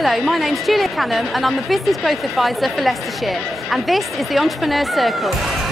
Hello, my name's Julia Canham and I'm the Business Growth Advisor for Leicestershire and this is the Entrepreneur Circle.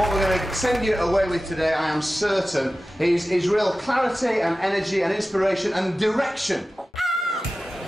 What we're going to send you away with today, I am certain, is, is real clarity and energy and inspiration and direction.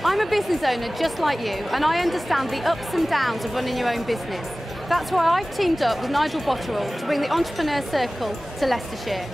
I'm a business owner just like you and I understand the ups and downs of running your own business. That's why I've teamed up with Nigel Botterill to bring the Entrepreneur Circle to Leicestershire.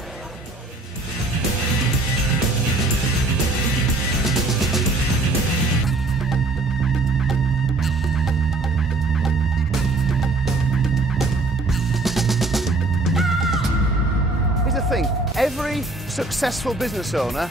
Thing, every successful business owner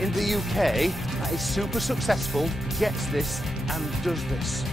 in the UK that is super successful gets this and does this.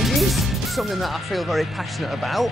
It is something that I feel very passionate about.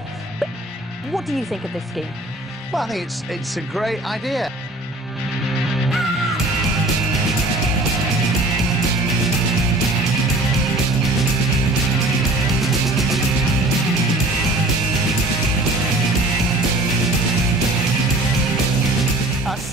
What do you think of this scheme? Well, I think it's, it's a great idea.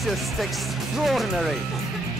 Just extraordinary.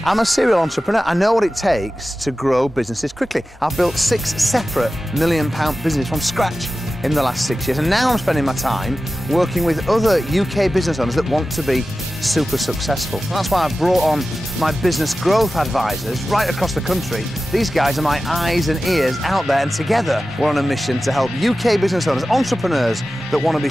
I'm a serial entrepreneur. I know what it takes to grow businesses quickly. I've built six separate million pound businesses from scratch in the last six years. And now I'm spending my time working with other UK business owners that want to be super successful. And that's why I've brought on my business growth advisors right across the country. These guys are my eyes and ears out there, and together we're on a mission to help UK business owners, entrepreneurs that want to be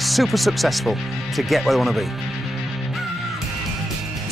super successful to get where they want to be.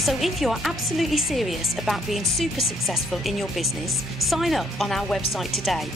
So if you are absolutely serious about being super successful in your business, sign up on our website today.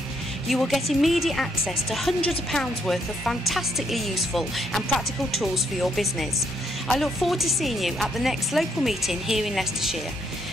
You will get immediate access to hundreds of pounds worth of fantastically useful and practical tools for your business. I look forward to seeing you at the next local meeting here in Leicestershire.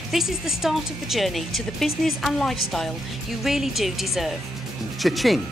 This is the start of the journey to the business and lifestyle you really do deserve. Cha-ching.